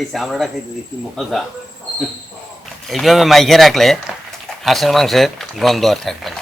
এই চামড়াটা খেতে দেখি মজা। এইভাবে মাইখে রাখলে হাঁসের মাংসের গন্ধ আর থাকবে না।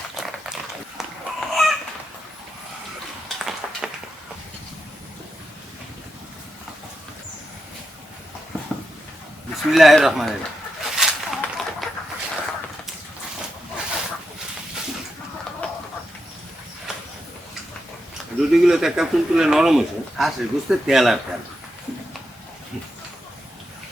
রুটিগুলো তো একটা তুলে নরম হয়েছে। হাঁসের বুঝতে তেল আর তেল।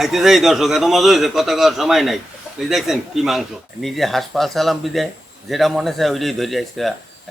খাইতে যাই দর্শক এত মজা হয়েছে কথা কওয়ার সময় নাই। এই দেখছেন কি মাংস। নিজে হাঁস পালসালাম বিদায় যেটা মনে চায় ওইটাই ধরে আজকে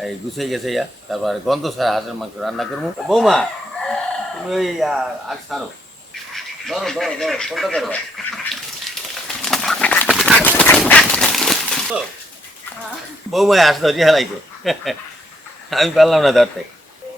এই গুছিয়ে গেছে ইয়া তারপর গন্ধ ছাড়া হাঁসের মাংস রান্না করব। বৌমা তুমি ওই আর ছাড়ো। ধরো ধরো ধরো কোনটা ধরবা বৌমা হাঁস ধরিয়ে আমি পারলাম না ধরতে।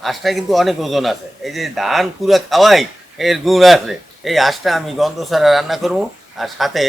হাঁসটা কিন্তু অনেক ওজন আছে। এই যে ধান পুরো খাওয়াই এর গুণ আছে। এই হাঁসটা আমি গন্ধ ছাড়া রান্না করব, আর সাথে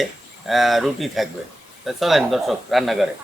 রুটি থাকবে। চলেন দর্শক, রান্না করে।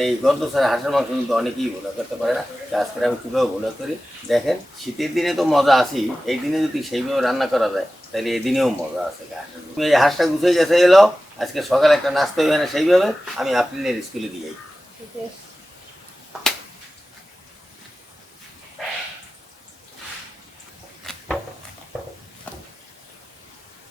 এই গন্ধ ছাড়া হাঁসের মাংস কিন্তু অনেকেই ভুলা করতে পারে না। আজকে আমি কীভাবে ভুলা করি? দেখেন, শীতের দিনে তো মজা আছেই। এই দিনে যদি সেইভাবে রান্না করা যায়, তাহলে এই দিনেও মজা আছে তুমি এই হাঁসটা গুছিয়ে গেছে, এলো। আজকে সকালে একটা নাস্তা হবে না সেইভাবে, আমি আপ্রিলের স্কুলে দিয়ে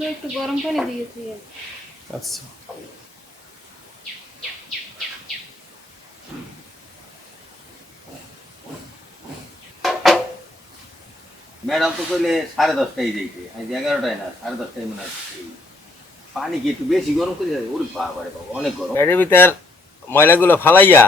চুলো একটু গরম পানি দিয়েছি আচ্ছা। ম্যাডাম তো কইলে সাড়ে দশটায় যাইতে আজ এগারোটায় না সাড়ে দশটায় মনে হচ্ছে পানি কি একটু বেশি গরম করে যায় ওরে বাবা রে বাবা অনেক গরম। এর ভিতর ময়লাগুলো ফালাইয়া।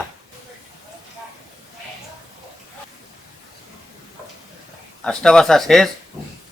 আষ্টা বাসা শেষ?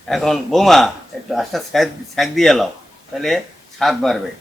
এখন বৌমা, একটু আষ্টা স্যাক দিয়ে এলাও তাহলে স্বাদ বাড়বে।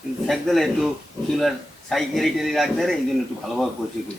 কিন্তু স্যাক দিলে একটু চুলার সাই কেরি টেরি রাখতে এই জন্য একটু ভালোভাবে পরিচয় করে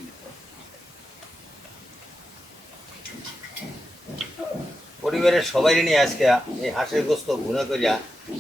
পরিবারের সবাই নিয়ে আজকে এই হাঁসের গোস্ত ভুনা করিয়া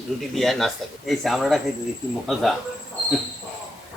রুটি দিয়ে নাস্তা করি। এই চামড়াটা খেতে দেখি মজা।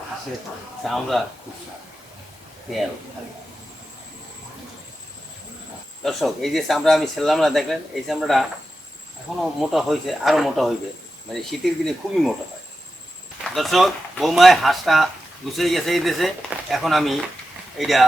হাঁসের চামড়া খুব স্বাদ। দর্শক এই যে চামড়া আমি ছেড়লাম না দেখলেন এই চামড়াটা এখনও মোটা হয়েছে আরও মোটা হইবে। মানে শীতের দিনে খুবই মোটা হয়। দর্শক বৌমায় হাঁসটা গুছিয়ে গেছে এই দেশে। এখন আমি এইটা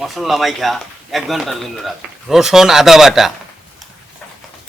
মশলা মাইখা এক ঘণ্টার জন্য রাখব। রসুন আদা বাটা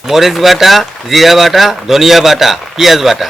মরিচ বাটা জিরা বাটা ধনিয়া বাটা পেঁয়াজ বাটা।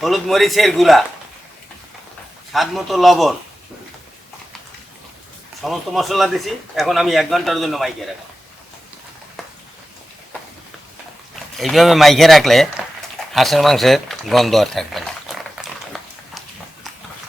হলুদ মরিচের গুঁড়া স্বাদ মতো লবণ সমস্ত মশলা দিছি এখন আমি এক ঘণ্টার জন্য মাইকে রাখব। এইভাবে মাইখে রাখলে হাঁসের মাংসের গন্ধ আর থাকবে না।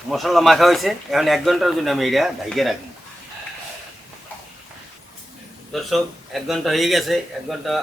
মশলা মাখা হয়েছে এখন এক ঘণ্টার জন্য আমি এটা ঢাইকে রাখব। দর্শক এক ঘণ্টা হয়ে গেছে এক ঘণ্টা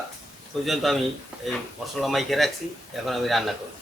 পর্যন্ত আমি এই মশলা মাইকে রাখছি এখন আমি রান্না করব।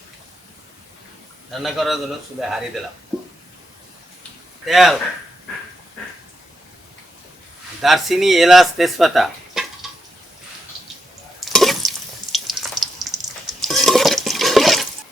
রান্না করার জন্য শুধু হারিয়ে দিলাম। তেল। দারচিনি, এলাচ, তেজপাতা।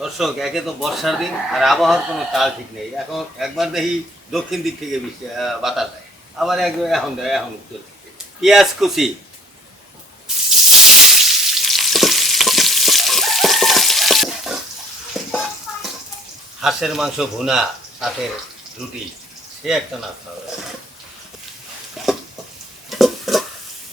দর্শক, একে তো বর্ষার দিন, আর আবহাওয়ার কোনো তাল ঠিক নেই। এখন একবার দেখি দক্ষিণ দিক থেকে বাতাস দেয়। আবার একবার এখন দেয়, এখন উত্তর পেঁয়াজ কুচি। হাঁসের মাংস ভুনা সাথে রুটি, সে একটা নাস্তা হবে।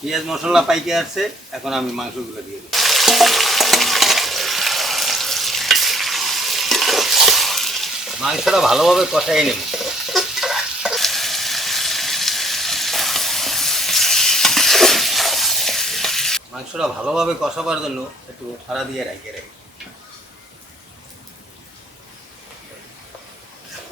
পেঁয়াজ মশলা পাইকে আসছে, এখন আমি মাংসগুলো দিয়ে দেবো। মাংসটা ভালোভাবে কষাই নেব। মাংসটা ভালোভাবে কষাবার জন্য একটু ফাড়া দিয়ে রাখি রাখি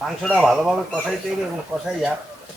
মাংসটা ভালোভাবে কষাইতে হবে এবং কষাইয়া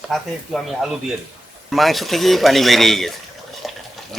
সাথে একটু আমি আলু দিয়ে দিই মাংস থেকেই পানি বেরিয়ে গেছে।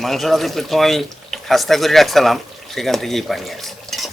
মাংসটা যে প্রথম আমি খাস্তা করে রাখছিলাম সেখান থেকেই পানি আছে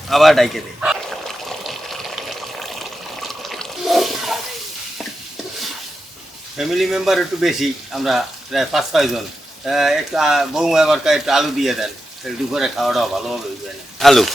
আবার ডাইকে দিই। ফ্যামিলি মেম্বার একটু বেশি আমরা প্রায় পাঁচ ছয়জন তা একটু আ- বৌমা একটু আলু দিয়ে দেন। দুপুরে খাওয়াটাও ভালোভাবে হইবে না? আলু।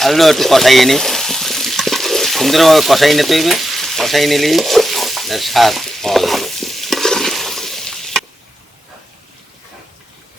আলু একটু কষাইয়ে নি সুন্দরভাবে কষাই নিতে হইবে। কষাই নিলেই স্বাদ পাওয়া যাবে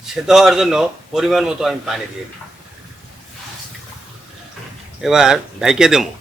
সেদ্ধ হওয়ার জন্য পরিমাণ মতো আমি পানি দিয়ে দিই। এবার ঢাইকে দেবো।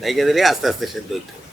ঢাইকে দিলে আস্তে আস্তে সেদ্ধ হইতে হবে।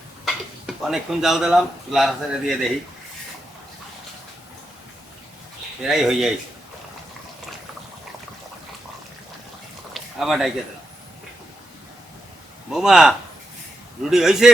অনেকক্ষণ জাল দিলাম চুলার হাতে দিয়ে দেখি প্রায় হয়ে যাইছে। আবার ডাইকে দিলাম। বৌমা, রুটি হয়েছে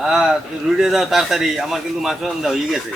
হ্যাঁ রুটি দাও তাড়াতাড়ি আমার কিন্তু মাংস রান্না হয়ে গেছে।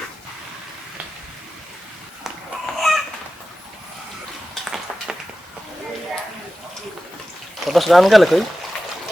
কত রান গেল কই?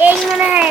এই মনে হয়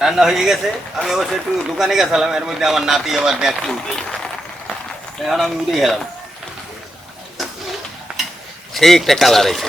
রান্না হয়ে গেছে আমি অবশ্য একটু দোকানে গেছিলাম এর মধ্যে আমার নাতি আবার দেখতে উঠে এখন আমি উঠে গেলাম। সেই একটা কালার আছে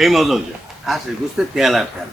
এই মজা হয়েছে। হাসি বুঝতে তেল আর তেল।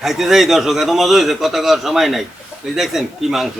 খাইতে যাই দর্শক, এত মজা হয়েছে, কথা কওয়ার সময় নাই। এই দেখছেন কি মাংস।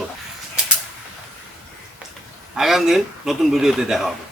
আগামী দিন নতুন ভিডিওতে দেখা হবে।